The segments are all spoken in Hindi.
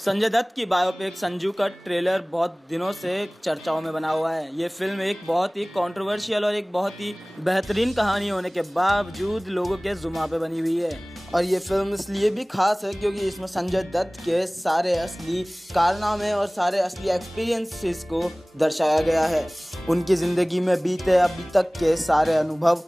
संजय दत्त की बायोपिक संजू का ट्रेलर बहुत दिनों से चर्चाओं में बना हुआ है। ये फ़िल्म एक बहुत ही कंट्रोवर्शियल और एक बहुत ही बेहतरीन कहानी होने के बावजूद लोगों के जुमा पे बनी हुई है। और ये फ़िल्म इसलिए भी खास है क्योंकि इसमें संजय दत्त के सारे असली कारनामे और सारे असली एक्सपीरियंसेस को दर्शाया गया है। उनकी ज़िंदगी में बीते अभी तक के सारे अनुभव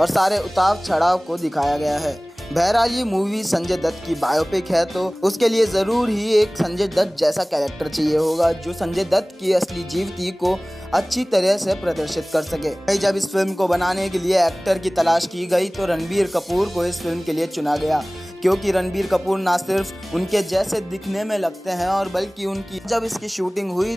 और सारे उतार चढ़ाव को दिखाया गया है। बहरहाल ये मूवी संजय दत्त की बायोपिक है तो उसके लिए ज़रूर ही एक संजय दत्त जैसा कैरेक्टर चाहिए होगा, जो संजय दत्त की असली जीवती को अच्छी तरह से प्रदर्शित कर सके। जब इस फ़िल्म को बनाने के लिए एक्टर की तलाश की गई तो रणबीर कपूर को इस फ़िल्म के लिए चुना गया, क्योंकि रणबीर कपूर ना सिर्फ़ उनके जैसे दिखने में लगते हैं और बल्कि उनकी, जब इसकी शूटिंग हुई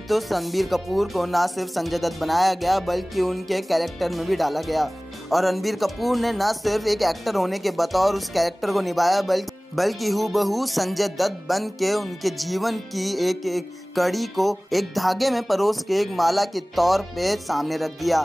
तो रणबीर कपूर को ना सिर्फ़ संजय दत्त बनाया गया, बल्कि उनके कैरेक्टर में भी डाला गया। और रणबीर कपूर ने न सिर्फ़ एक एक्टर होने के बतौर उस कैरेक्टर को निभाया, बल्कि बल्कि हु संजय दत्त बन के उनके जीवन की एक एक कड़ी को एक धागे में परोस के एक माला के तौर पे सामने रख दिया।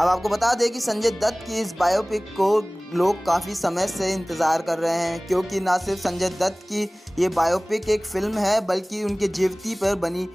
अब आपको बता दें कि संजय दत्त की इस बायोपिक को लोग काफ़ी समय से इंतज़ार कर रहे हैं, क्योंकि ना सिर्फ़ संजय दत्त की ये बायोपिक एक फ़िल्म है, बल्कि उनके जीवती पर बनी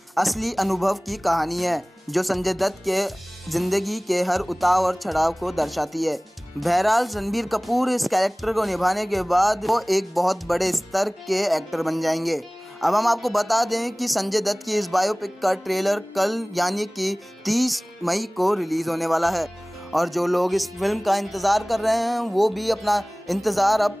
असली अनुभव की कहानी है, जो संजय दत्त के ज़िंदगी के हर उतार और चढ़ाव को दर्शाती है। बहरहाल, रणबीर कपूर इस कैरेक्टर को निभाने के बाद वो एक बहुत बड़े स्तर के एक्टर बन जाएँगे। अब हम आपको बता दें कि संजय दत्त की इस बायोपिक का ट्रेलर कल, यानी कि 30 मई को रिलीज़ होने वाला है। और जो लोग इस फ़िल्म का इंतज़ार कर रहे हैं, वो भी अपना इंतज़ार अब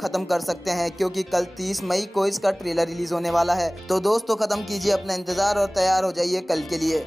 ख़त्म कर सकते हैं, क्योंकि कल 30 मई को इसका ट्रेलर रिलीज़ होने वाला है। तो दोस्तों, ख़त्म कीजिए अपना इंतज़ार और तैयार हो जाइए कल के लिए।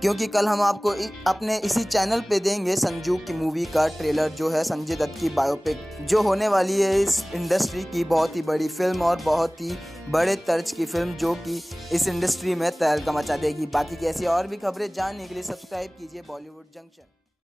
क्योंकि कल हम आपको अपने इसी चैनल पे देंगे संजू की मूवी का ट्रेलर जो है संजय दत्त की बायोपिक जो होने वाली है इस इंडस्ट्री की बहुत ही बड़ी फ़िल्म और बहुत ही बड़े तर्ज की फ़िल्म जो कि इस इंडस्ट्री में तहलका मचा देगी। बाकी की ऐसी और भी खबरें जानने के लिए सब्सक्राइब कीजिए बॉलीवुड जंक्शन